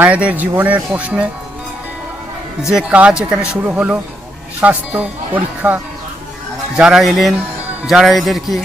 মায়েদের জীবনের প্রশ্নে যে কাজ এখানে শুরু হলো, স্বাস্থ্য, পরীক্ষা, যারা এলেন, যারা এদেরকে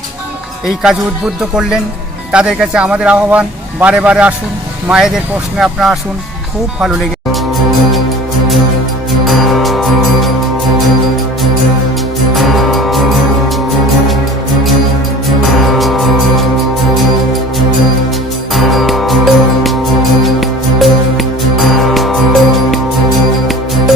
এই কাজে উদ্বুদ্ধ করলেন, তাদের কাছে আমাদের আহ্বান, বারে বারে আসুন, মায়েদের প্রশ্নে আপনারা আসুন, খুব ভালো লেগে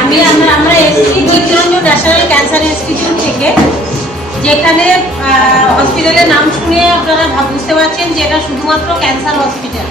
আমি আমরা আমরা এসেছি ন্যাশনাল ক্যান্সার ইনস্টিটিউট থেকে, যেখানে হসপিটালের নাম শুনে আপনারা বুঝতে পারছেন যে এটা শুধুমাত্র cancer hospital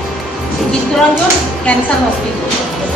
Chittaranjan cancer hospital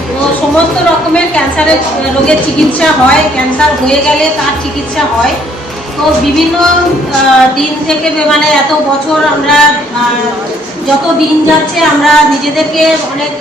তো সমস্ত রকমের ক্যান্সারের রোগের চিকিৎসা হয়, ক্যান্সার হয়ে গেলে তার চিকিৎসা হয়। তো বিভিন্ন দিন থেকে মানে এত বছর আমরা যত দিন যাচ্ছে আমরা নিজেদেরকে অনেক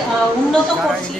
উন্নত করছি।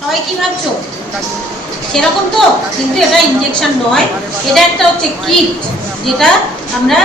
সবাই কি ভাবছ? সেরকম তো কিন্তু এটা ইঞ্জেকশন নয়। এটা একটা হচ্ছে কিট যেটা আমরা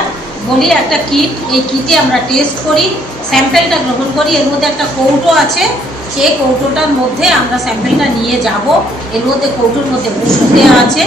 বলি একটা কিট এই কিটে আমরা টেস্ট করি স্যাম্পেলটা গ্রহণ করি। এর মধ্যে একটা কৌটো আছে। সেই কৌটোটার মধ্যে আমরা স্যাম্পেলটা নিয়ে যাব। এর মধ্যে কৌটোর মধ্যে ওষুধ দেওয়া আছে।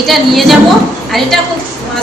এটা নিয়ে যাব। আর এটা খুব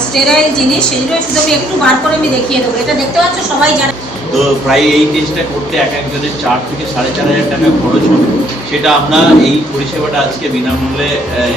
স্টেরাইল জিনিস। সেই জন্য শুধু আমি একটু বার করে আমি দেখিয়ে দেবো। এটা দেখতে পাচ্ছ সবাই জানে তো প্রায় এই কেসটা করতে এক একজনের চার থেকে সাড়ে চার হাজার টাকা খরচ হবে। সেটা আমরা এই পরিষেবাটা আজকে বিনামূল্যে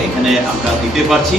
এখানে আমরা দিতে পারছি।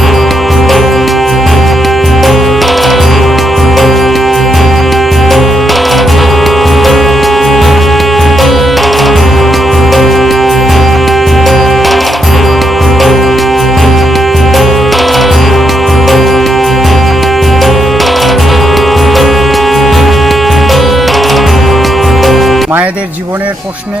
মায়েদের জীবনের প্রশ্নে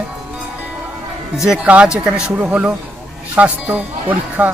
যে কাজ এখানে শুরু হলো, স্বাস্থ্য, পরীক্ষা,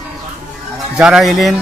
যারা এলেন,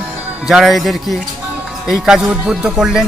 যারা এদেরকে এই কাজে উদ্বুদ্ধ করলেন,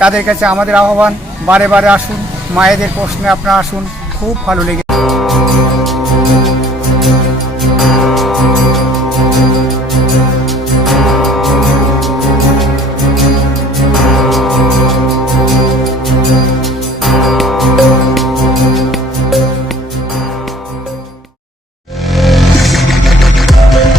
তাদের কাছে আমাদের আহ্বান, বারে বারে আসুন, মায়েদের প্রশ্নে আপনারা আসুন, খুব ভালো লেগে